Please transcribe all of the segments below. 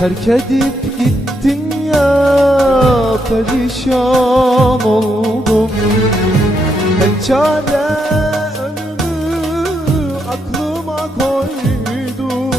Terk edip gittin ya perişan oldum. Tek çare ölümü aklıma koydum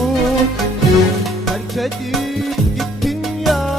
Terk edip gittin ya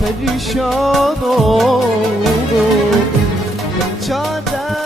perişan oldum. Tek çare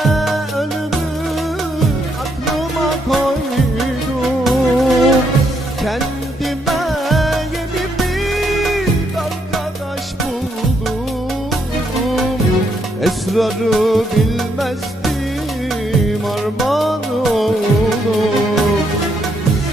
Esrarı bilmezdim armağan oldum.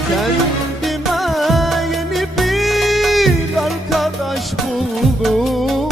Kendime yeni bir arkadaş buldum.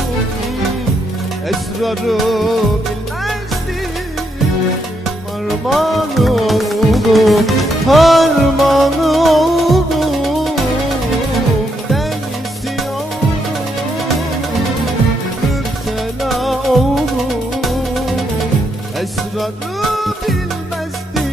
Esrarı bilmezdim Harman oldum. Harman oldum Esrarı bilmezdim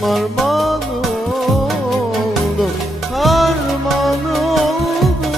Harman oldum Harman oldum.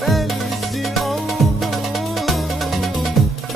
Delisi oldum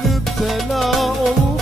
Müptela oldum.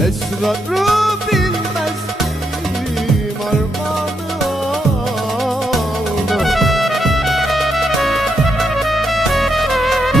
Esrarı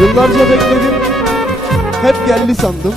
Yıllarca bekledim Hep geldi sandım.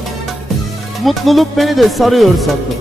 Mutluluk beni de sarıyor sandım.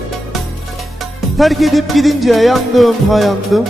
Terk edip gidince yandım hayandım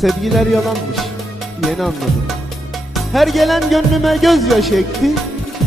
Sevgiler yalanmış yeni anladım. Her gelen gönlüme gözyaşı ekti.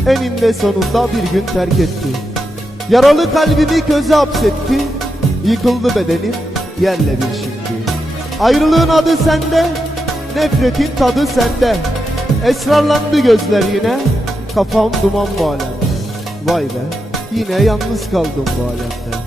Eninde sonunda bir gün terk etti. Yaralı kalbimi köze hapsetti. Yıkıldı bedenim yerle bir şimdi. Ayrılığın adı sende Nefretin tadı sende. Esrarlandı gözler yine Kafam duman bu alemde Vay be yine yalnız kaldım bu alemde.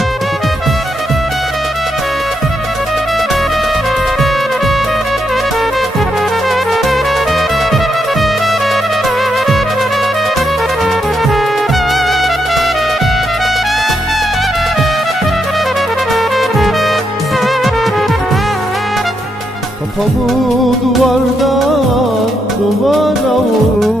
Kafamı duvardan duvara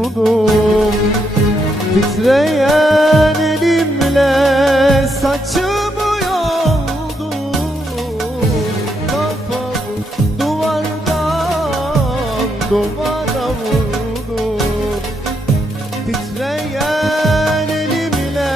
Titreyen elimle saçımı yoldum Kafamı duvardan duvara vurdum Titreyen elimle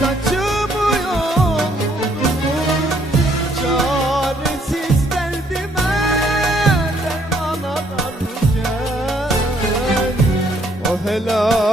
saçımı yoldum Çaresiz derdime derman ararken O helal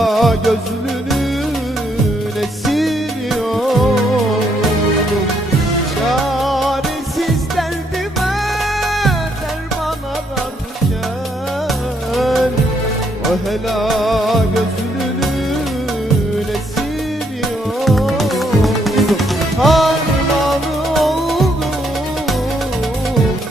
Ah gözünün esiriyor Harmanı oldu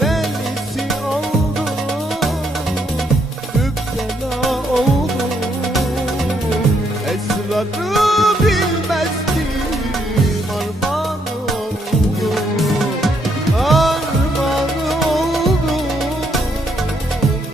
Delisi oldu. Müptela oldu. Esrarı bir